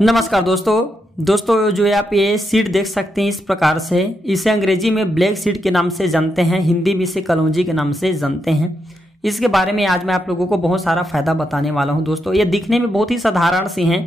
नमस्कार दोस्तों। दोस्तों, जो आप ये सीड देख सकते हैं इस प्रकार से, इसे अंग्रेज़ी में ब्लैक सीड के नाम से जानते हैं, हिंदी में इसे कलौजी के नाम से जानते हैं। इसके बारे में आज मैं आप लोगों को बहुत सारा फ़ायदा बताने वाला हूँ दोस्तों। ये दिखने में बहुत ही साधारण सी हैं,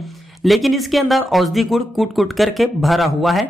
लेकिन इसके अंदर औषधि गुड़ कूट कूट करके भरा हुआ है।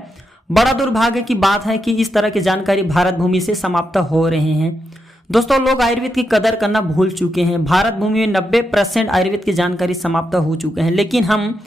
बड़ा दुर्भाग्य की बात है कि इस तरह की जानकारी भारत भूमि से समाप्त हो रहे हैं। दोस्तों, लोग आयुर्वेद की कदर करना भूल चुके हैं। भारत भूमि में 90 परसेंट आयुर्वेद की जानकारी समाप्त हो चुके हैं, लेकिन हम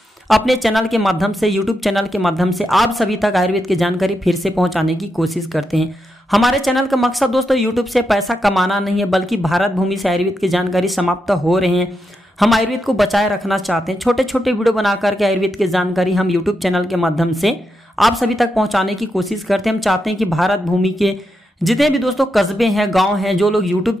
अपने चैनल के माध्यम से यूट्यूब चैनल के माध्यम से आप सभी तक आयुर्वेद की जानकारी फिर से पहुँचाने की कोशिश करते हैं। हमारे चैनल का मकसद दोस्तों यूट्यूब से पैसा कमाना नहीं है, बल्कि भारत भूमि से आयुर्वेद की जानकारी समाप्त हो रहे हैं। हम आयुर्वेद को बचाए रखना चाहते हैं। छोटे छोटे वीडियो बना करके आयुर्वेद की जानकारी हम यूट्यूब चैनल के माध्यम से आप सभी तक पहुँचाने की कोशिश करते हैं। हम चाहते हैं कि भारत भूमि के जितने भी दोस्तों कस्बे हैं, गाँव हैं, जो लोग यूट्यूब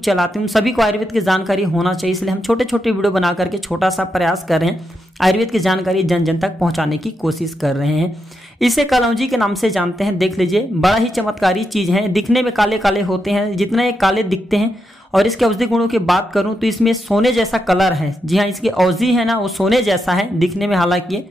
चलाते हैं, उन सभी को आयुर्वेद की जानकारी होना चाहिए, इसलिए हम छोटे छोटे वीडियो बना करके छोटा सा प्रयास कर रहे हैं। आयुर्वेद की जानकारी जन जन तक पहुँचाने की कोशिश कर रहे हैं। इसे कलौजी के नाम से जानते हैं, देख लीजिए। बड़ा ही चमत्कारी चीज़ है, दिखने में काले काले होते हैं, जितने काले दिखते हैं, और इसके औषधि गुणों की बात करूँ तो इसमें सोने जैसा कलर है। जी हाँ इसके औषधि है ना, वो सोने जैसा है, दिखने में हालाँकि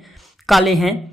काले हैं।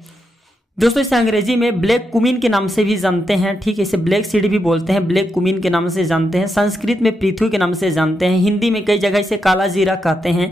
दोस्तों, इसे अंग्रेज़ी में ब्लैक कुमिन के नाम से भी जानते हैं, ठीक है? इसे ब्लैक सीड भी बोलते हैं, ब्लैक कुमिन के नाम से जानते हैं, संस्कृत में पृथ्वी के नाम से जानते हैं, हिंदी में कई जगह इसे काला जीरा कहते हैं,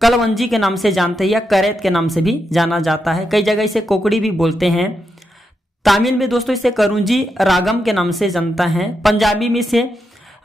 कलवंजी के नाम से जानते हैं या करैत के नाम से भी जाना जाता है, कई जगह इसे कोकड़ी भी बोलते हैं। तमिल में दोस्तों, इसे करुंजी रागम के नाम से जानता है, पंजाबी में इसे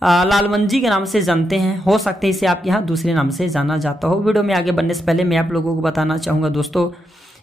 लालमंजी के नाम से जानते हैं, हो सकते हैं इसे आप यहाँ दूसरे नाम से जाना जाता हो। वीडियो में आगे बढ़ने से पहले मैं आप लोगों को बताना चाहूँगा दोस्तों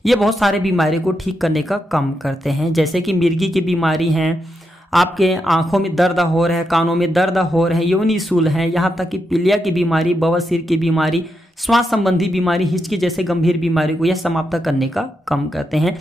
ये बहुत सारे बीमारी को ठीक करने का काम करते हैं। जैसे कि मिर्गी की बीमारी है, आपके आँखों में दर्द हो रहा है, कानों में दर्द हो रहे हैं योनिसूल है, यहाँ तक कि पीलिया की बीमारी बवासीर की बीमारी, श्वास संबंधी बीमारी, हिचकी जैसे गंभीर बीमारी को यह समाप्त करने का काम करते हैं।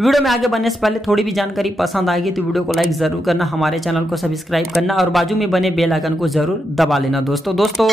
वीडियो में आगे बढ़ने से पहले थोड़ी भी जानकारी पसंद आएगी तो वीडियो को लाइक ज़रूर करना, हमारे चैनल को सब्सक्राइब करना और बाजू में बने बेल आइकन को ज़रूर दबा लेना दोस्तों। दोस्तों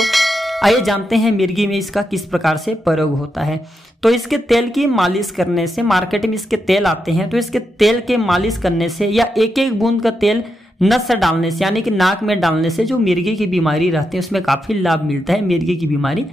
आइए जानते हैं मिर्गी में इसका किस प्रकार से प्रयोग होता है। तो इसके तेल की मालिश करने से मार्केट में इसके तेल आते हैं तो इसके तेल के मालिश करने से या एक एक बूंद का तेल नस डालने से, यानी कि नाक में डालने से जो मिर्गी की बीमारी रहती है, उसमें काफ़ी लाभ मिलता है, मिर्गी की बीमारी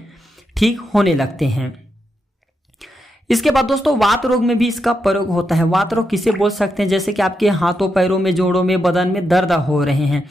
ठीक होने लगते हैं। इसके बाद दोस्तों, वात रोग में भी इसका प्रयोग होता है। वात रोग किसे बोल सकते हैं? जैसे कि आपके हाथों, पैरों में, जोड़ों में, बदन में दर्द हो रहे हैं।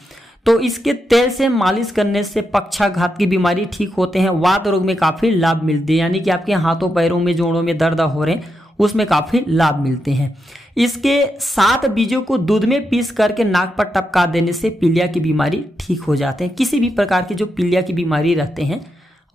तो इसके तेल से मालिश करने से पक्षाघात की बीमारी ठीक होते हैं। वात रोग में काफ़ी लाभ मिलते हैं। यानी कि आपके हाथों, पैरों में, जोड़ों में दर्द हो रहे हैं, उसमें काफ़ी लाभ मिलते हैं। इसके सात बीजों को दूध में पीस करके नाक पर टपका देने से पीलिया की बीमारी ठीक हो जाते हैं। किसी भी प्रकार की जो पीलिया की बीमारी रहते हैं,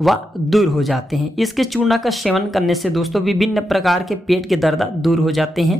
वह दूर हो जाते हैं। इसके चूर्णा का सेवन करने से दोस्तों विभिन्न प्रकार के पेट के दर्द दूर हो जाते हैं।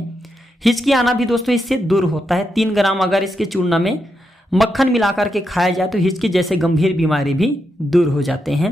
हिचकी आना भी दोस्तों इससे दूर होता है। तीन ग्राम अगर इसके चूर्णा में मक्खन मिलाकर के खाया जाए तो हिचकी जैसे गंभीर बीमारी भी दूर हो जाते हैं।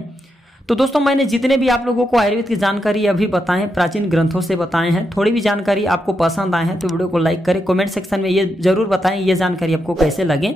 तो दोस्तों, मैंने जितने भी आप लोगों को आयुर्वेद की जानकारी अभी बताए, प्राचीन ग्रंथों से बताए हैं, थोड़ी भी जानकारी आपको पसंद आए हैं तो वीडियो को लाइक करें, कमेंट सेक्शन में ये ज़रूर बताएँ ये जानकारी आपको कैसे लगे।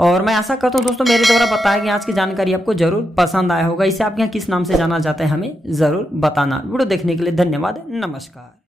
और मैं आशा करता हूँ दोस्तों, मेरे द्वारा बताया गया आज की जानकारी आपको ज़रूर पसंद आया होगा। इसे आप यहाँ किस नाम से जाना जाता है हमें ज़रूर बताना। वीडियो देखने के लिए धन्यवाद, नमस्कार।